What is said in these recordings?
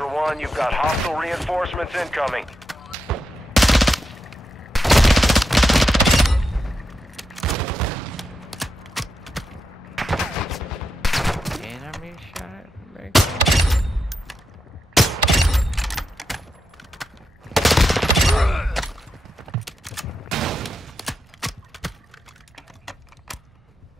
Ultra One, you've got hostile reinforcements incoming. Enemy shot. Break.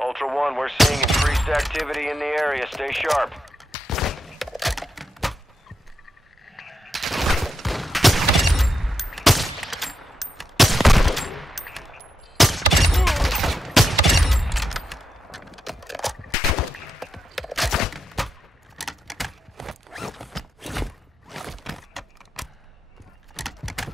Ultra One, we're seeing increased activity in the area. Sharp.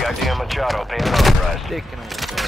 DIDM Machado, payment authorized. Sticking over there.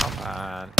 Come on.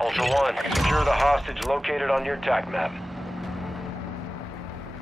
Ultra One, secure the hostage located on your TAC map.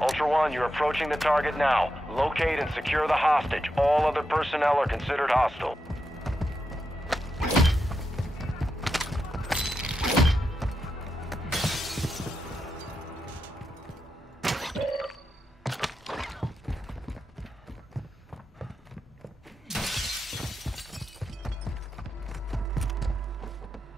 Ultra One, you're approaching the target now. Locate and secure the hostage. All other personnel are considered hostile.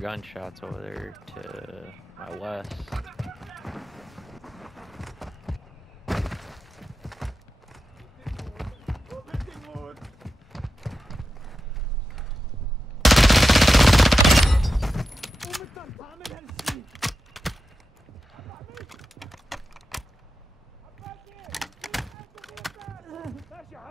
Gunshots over there to my west.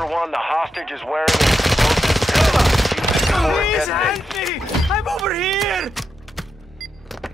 Ultra One, the hostage is wearing an explosive gun. Please hand me! I'm over here!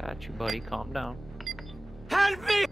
Got you, buddy. Calm down. Help me!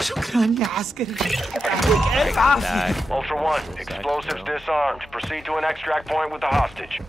شكرا يا عسكري. ألف عافية. Ultra One, explosives disarmed. Proceed to an extract point with the hostage.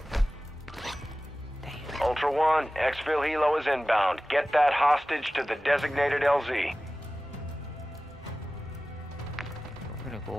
Ultra One, exfil helo is inbound. Get that hostage to the designated LZ.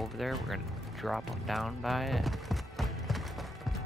Over there. We're gonna drop them down by it.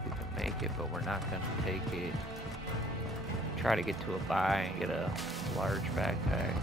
We can make it, but we're not gonna take it. Try to get to a buy and get a large backpack.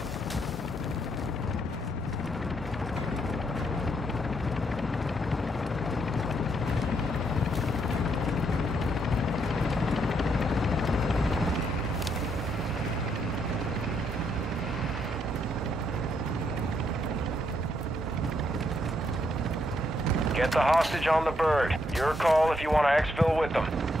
Get the hostage on the bird. Your call if you want to exfil with them.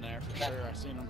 There for sure. I seen him.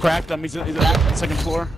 Cracked him. He's, he's on the second floor.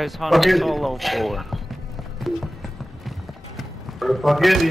Guys hunt Okay. solo for. Where the fuck is?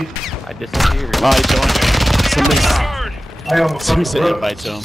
I disappeared. Ah, oh, he joined. Somebody, I almost somebody fucking said invite to him.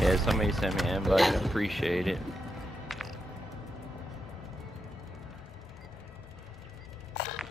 Yeah, somebody sent me an invite. Appreciate it.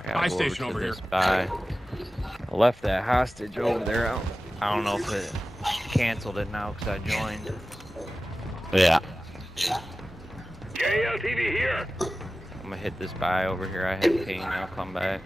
Gotta Buy go station to over this here. Buy. I left that hostage over there. I don't, I don't know if it canceled it now because I joined. Yeah. JLTV here. I'm gonna hit this buy over here. I have pain. I'll come back.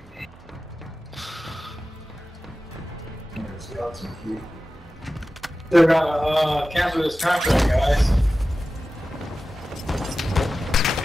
They're gonna uh, cancel this contract, guys.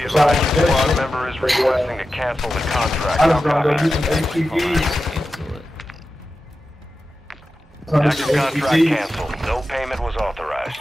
The Sorry, squad member is requesting to cancel the contract. I How was gonna go copy? do some ATVs. Cancel it. Active contract ATVs. canceled. No payment was authorized.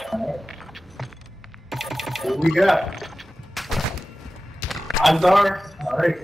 What we got? Andar? Alright.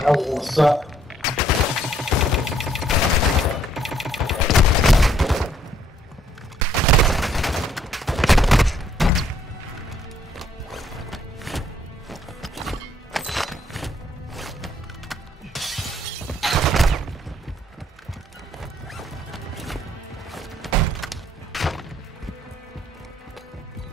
That was gonna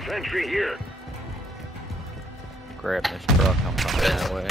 suck. Enemy infantry here. Grab this truck. I'm coming that way.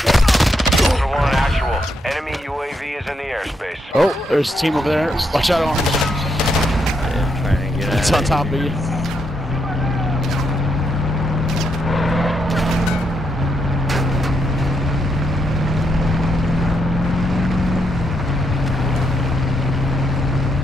Ultra One actual. Enemy UAV is in the airspace. Oh, there's a team over there. Watch out, Orange. Yeah, I'm trying to get It's out. on top of you.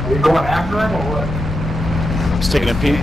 Are we going after him or what? Just taking a peek.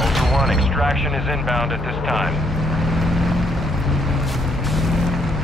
Ultra Extraction is inbound at this time.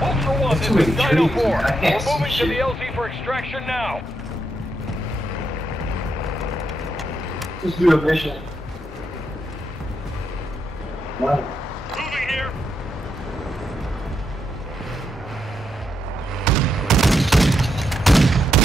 Ultra One, That's too many trees. I can't see shit. LZ for extraction now. Just do a mission. Wow. Moving here.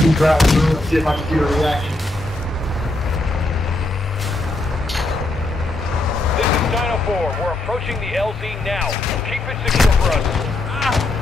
Keep driving through see if I can get a reaction. This is Dino 4. We're approaching the LZ now. Keep it secure for us. Ah.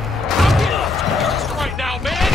Right now, man!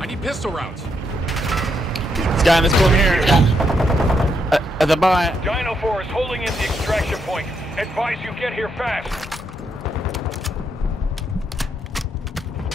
I need pistol rounds. This guy in this building here. At, at the buy. Dino 4 is holding in the extraction point. Advise you get here fast.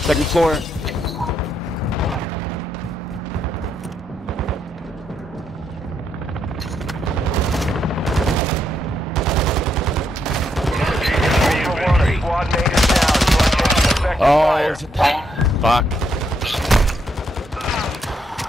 Second floor. Fire. it's a fuck.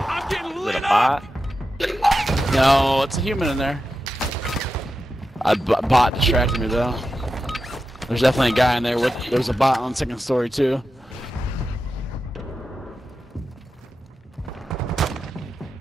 I'm getting Is it lit a up! bot? No, it's a human in there. A b- bot distracted me though. There's definitely a guy in there with. There's a bot on second story too.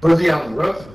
Where's he on the roof?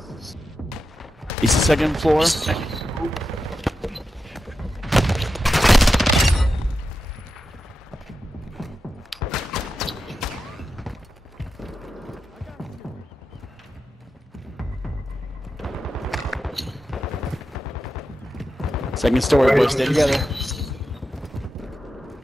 He's the second floor. Second story, boys, stay together.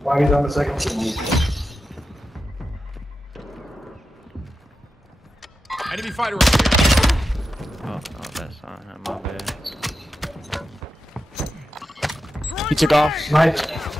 Why he's on the second floor? Enemy fighter over here. Oh, oh, that's not him. My bad. He took off. Nice.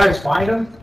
Guys find him?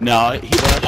No, he left.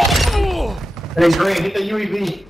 Hey, Green, hit the UAV.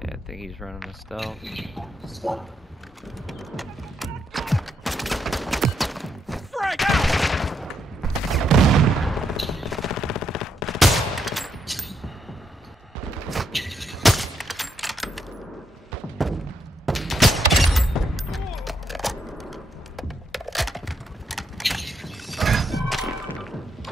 Yeah, I think he's running the stealth.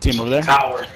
Team over there. Tower.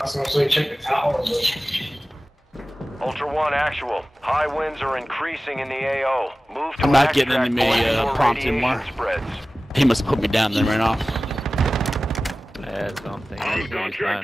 I was gonna say check the tower, but Ultra One, actual. High winds are increasing in the AO. Move to I'm not getting extract any point uh, prompt radiation anymore. Spreads. He must put me down then right off. Yeah, something. He's doing by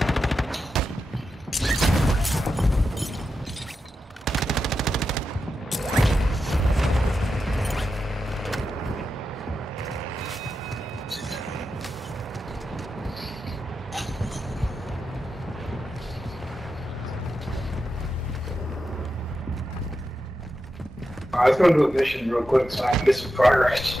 himself. Alright, let's go do a mission real quick so I can get some progress.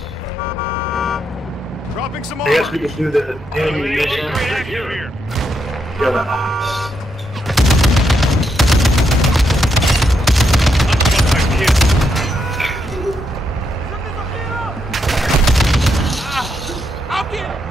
Dropping some I guess we can do the enemy mission. Great action here. Yeah, I'm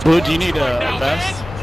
Blue, do you need a, now, a vest? man.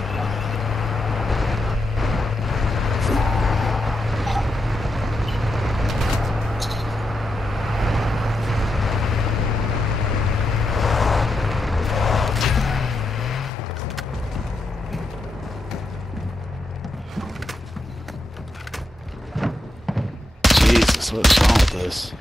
Jesus, what's wrong with this?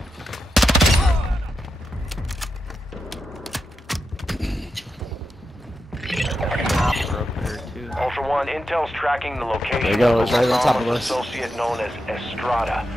Hopper up there too. Ultra One, Intel's tracking the location There he goes, of right on top of us. associate known as Estrada.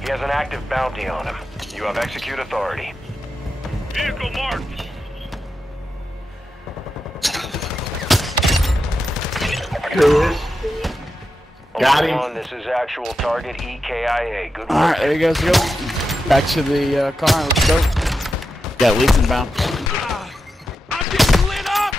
He has an active bounty on him. You have execute authority. Vehicle marked. There. Got him. One, this is actual target E EKIA. Good work. Alright, there you guys go. Back to the uh, car, let's go. Got leaks inbound. I'm getting lit up.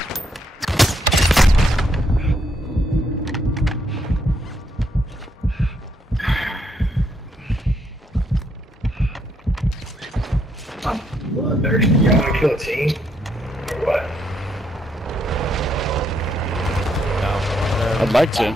What, thirsty? You wanna team? Or what? I'd like to.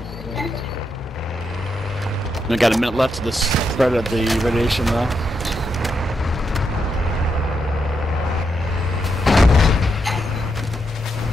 We got a minute left to the spread of the radiation though.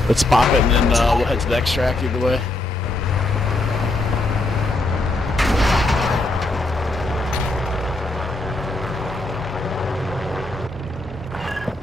Let's pop it and then uh, we'll head to the extract either way.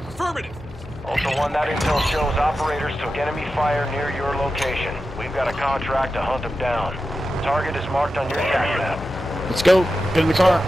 Affirmative. Ultra One, that intel shows operators took enemy fire near your location. We've got a contract to hunt them down. Target is marked on your TAC map. Let's go. Get in the car.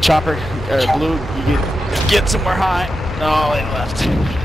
Chopper, uh, blue, you get, get somewhere high. No, they left.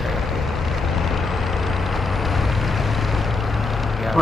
We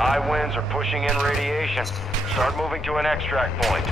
High winds are pushing in radiation. Start moving to an extract point.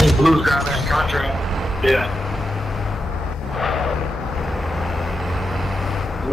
Hey, Blue's got that contract. Yeah.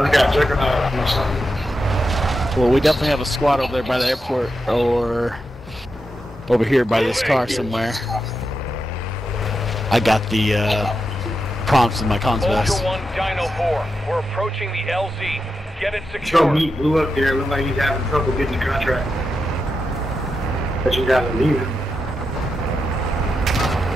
I got Juggernaut or something. Well, we definitely have a squad over there by the airport, or over here by this car somewhere. I got the uh, prompts in my comms vest. Ultra One, Dino Four. We're approaching the LZ. Get it Go secure. meet Blue up there. Look like he's having trouble getting the contract. But you guys are leaving.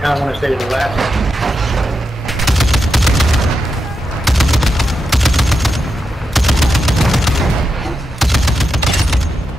Kind of want to stay to the last one.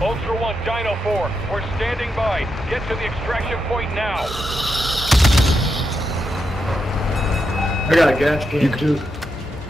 Ultra One, Dino Four. We're standing by. Get to the extraction point now. I got a gas can too.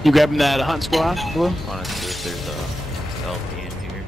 You grabbing that hunt squad, Blue? There's a LP in here.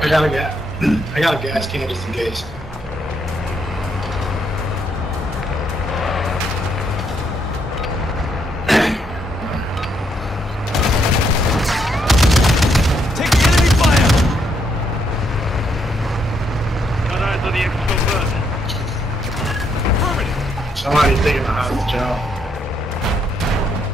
I got a gas. I got a gas can just in case.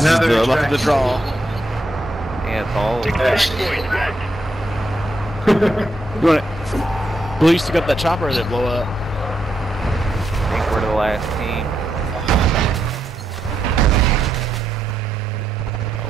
Another the luck of the draw. Yeah, it's all You want it? Blue used to got that chopper that blow up. I think we're the last team.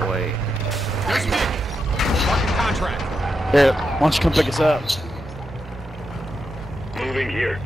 Oh, wait. There's me. Marking contract. Here, why don't you come pick us up? Moving here.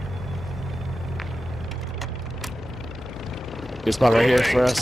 Good spot right here for us.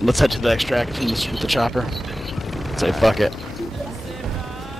Let's head to the extract from the, with the chopper. Say fuck it.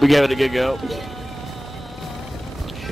We gave it a good go.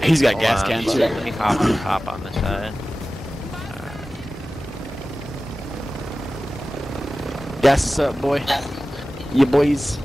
He's got Hold gas on, can let- too. Let me hop on, hop on the side. Gas us up, boy. You boys.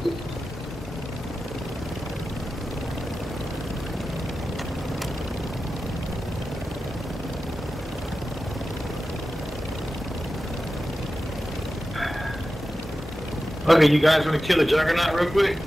Okay, you guys want to kill the juggernaut real quick?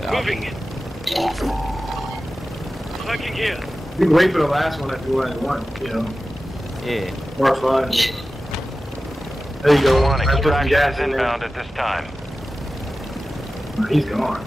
Yeah, I'll Moving. Clicking here. You can wait for the last one if you want. want you know, Yeah. more fun. There you go. One I put some extraction gas is in there. inbound at this time. He's gone.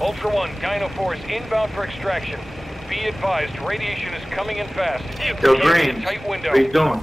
Ultra One, Dino Four is inbound for extraction. Be advised, radiation is coming in fast. Yo, Keep Green. a tight window. What are you doing?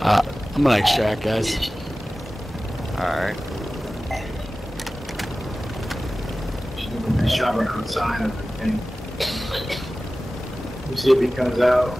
Uh, I'm gonna extract, guys. Alright. Shot right outside of the thing. You see if he comes out.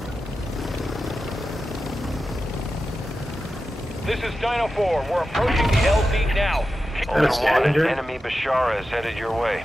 This is Dino 4. We're approaching the LZ now. That a Ultra scavenger? enemy Bashara is headed your way.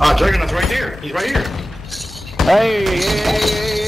Ah, oh, Juggernaut's right there. He's right here. Hey, hey, hey, hey, hey, I'm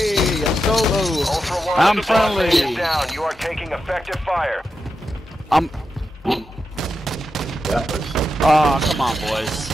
solo. Ultra One, I'm friendly. down. You are taking effective fire. I'm. That was. Oh, come on, boys.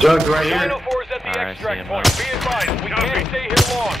Jug's right here. Dino 4 is at the Alright, see extract him point. Be advised, we can't stay here long.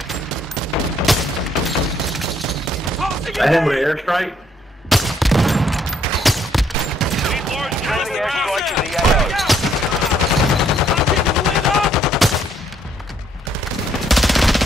I hit him with an airstrike. Enemy airstrike to the AO.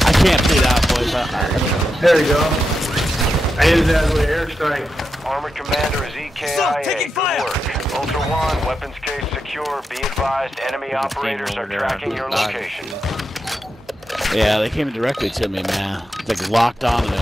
I can't see that, boys. I- There you go. I hit his ass with an airstrike. Armored Commander is EKIA. Stop taking Good fire! work. Ultra One, weapons case secure. Be advised, enemy There's a team operators are tracking your location. Yeah, they came directly to me, man. It's like locked on to me.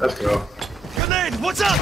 Let's go. Grenade, what's up?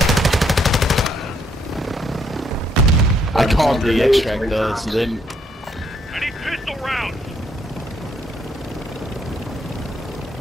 I called the extract though, so they I need pistol rounds.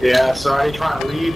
Yeah, sorry, trying to leave.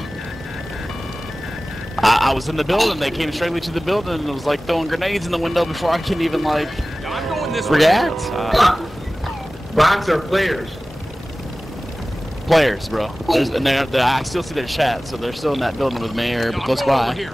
I, I was in the building. They came straightly to the building and it was like throwing grenades in the window before I can even like I'm going this react. Uh, Bots are players. Players, bro. There's, and they're, they're, I still see their chat, so they're still in that building with me or close by. Here.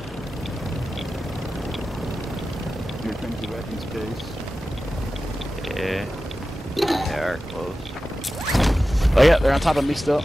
Here comes the weapons case. yeah. They are close. Oh yeah, they're on top of me still.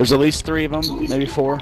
There's at least three of them, maybe four.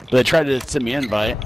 But They tried to send me an invite,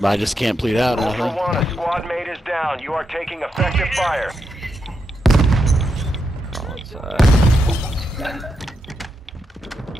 but I just can't plead out Ultra nothing. One, a squad mate is down. You are taking effective fire. Crawl inside.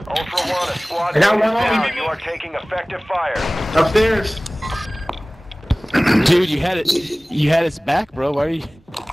Ultra One, a squad mate is down. You are taking effective fire. Upstairs. Dude, you had it. You had his back, bro. Why are you?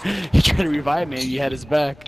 You trying to revive me? and You had his back.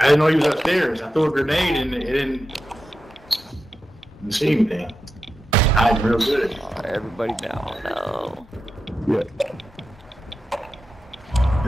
Enemy movement. I didn't know he was upstairs. I threw a grenade and it didn't, didn't see anything. I'm real good. Oh, everybody down. No. Yeah.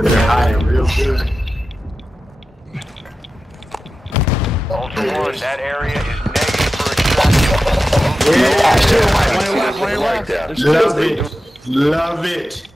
They're hiding real good. Ultra One, that area is negative for extraction. Yeah, One your left, one your left. There's love it. Love it.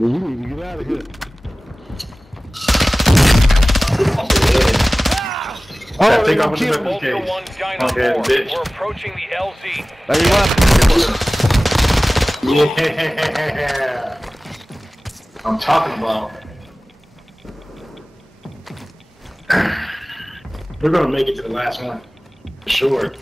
Ooh, get out of here. Oh, they take gonna off the kill weapons Ultra case. One, Dino Okay, 4. bitch. We're approaching the LZ. There you left. Yeah. I'm talking about. We're gonna make it to the last one. For sure.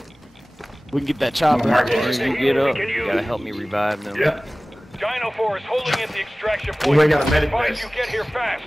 We can get that chopper. Mark it. You get up, you gotta help me revive them. Yeah. Dino 4 is holding at the extraction You point. ain't got a medic Advise you get here fast.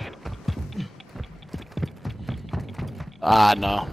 Ah, no.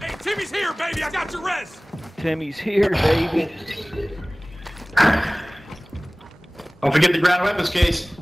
Hey, Timmy's here, baby. I got your res. Timmy's here, baby. Don't forget the ground weapons case.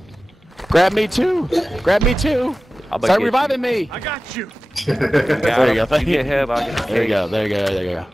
Grab me too. Grab me too. I'll Start get reviving me. I got you. You. There you go. Thank You you. I'll There you go. There you go. There you go.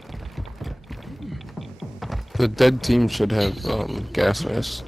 The dead team should have um, gas masks.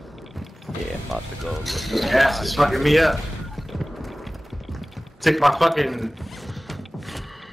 Yeah, I'm about to go. look. Gas is fucking me up. Took my fucking.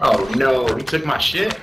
Oh no, he took my shit.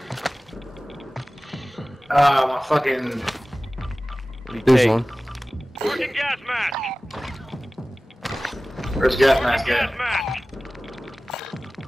Uh, my fucking. What do you Here's take? one. Working gas mask. Where's gas Working mask at?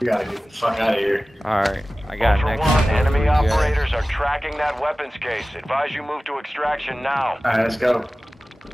We gotta get the fuck out of here. Alright, I got Ultra next One, one. enemy for you guys. operators are tracking that weapons case. Advise you move to extraction now. Alright, let's go.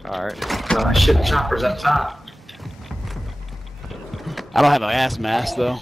Alright. Uh, shit, the chopper's up top. I don't have an ass mask though.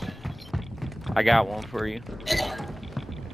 I got one for you.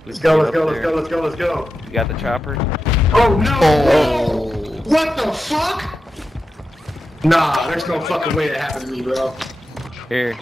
Let's go, let's go, let's go, let's go, let's go. You got the chopper? Oh no! What the fuck? Nah, there's no fucking way that happened to me, bro. Here,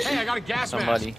Hey, I got a gas mask. somebody.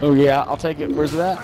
Oh yeah, I'll take it. Where's it at?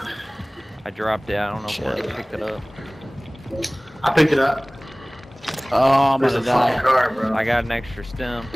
I dropped it. I don't know if one picked it up. I picked it up. Oh, I'm There's gonna a fucking die. car, bro. I got an extra stim.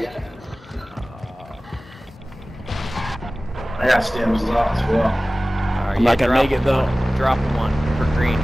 I got stims as well. Alright, I'm not gonna make it though. Drop one for green.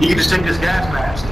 You can just take this gas mask.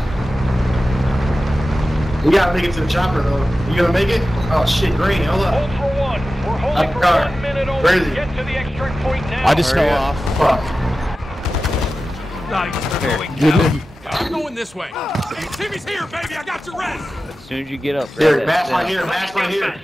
We gotta make it to the chopper though. You gonna make it? Oh shit, green, hold up. Ultra One, we're Up holding for car. one minute Where is he? Get to the extract point now. I just Hurry fell off. Fuck. Nice. Here. going Get him. I'm going this way. Hey, Timmy's here, baby. I got your res. As soon as you get up, grab Here, that mask right here, mask right here.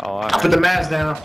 Oh, I put the mask down.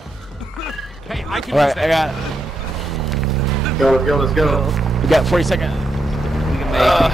Hey, I can All use right, I that. got. Go, let's go, let's go. We got 40 seconds. We can make Uh,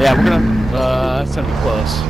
yeah, we're gonna. Uh, it's gonna be close.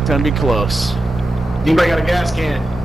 It's gonna be close. Anybody got a gas can?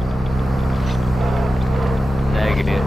Negative.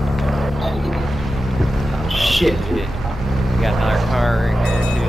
Shit. Shit. We got another car right here too.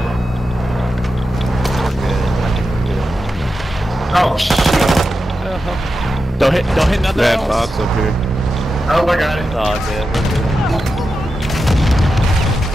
We're good. We're good. Oh shit. Don't hit. Don't hit nothing Bad else. bots up here. Oh, I got it. It's all good. We're good.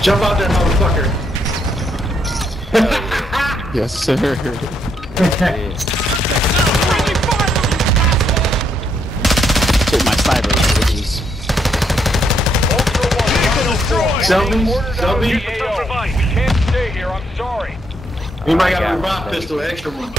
Jump out there, motherfucker. Yes, sir. Selby? Ordered out of Selby? the We can't stay here. I'm sorry. Anybody I got a got revive one. pistol, extra one?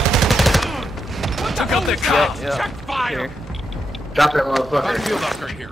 Took out the Yeah, yeah. fire! Here. Drop that motherfucker. Field doctor here.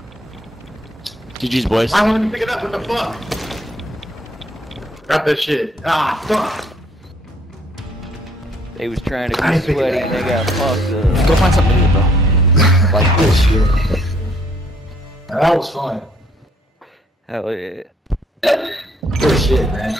GG's boys. I wanted to pick it up. What the fuck? Drop that shit. Ah, fuck. They was trying to I be didn't think of sweaty and they got fucked up. Go find something to eat, bro. Like this shit. That was fun. Hell yeah. Good shit, man.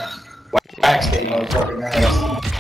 Wax that motherfucker, man.